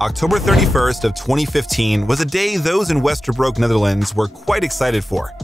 October 31st of 2015 was a day those in Westerbroek, Netherlands were quite excited for.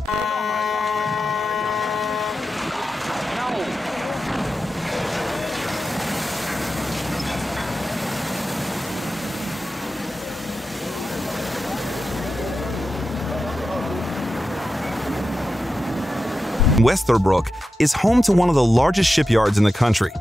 Westerbroek is home to one of the largest shipyards in the country.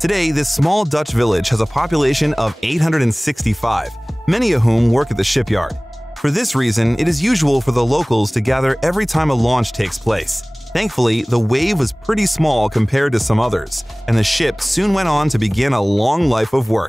Today, this small Dutch village has a population of 865, many of whom work at the shipyard. For this reason, it is usual for the locals to gather every time a launch takes place. Thankfully, the wave was pretty small compared to some others, and the ship soon went on to begin a long life of work.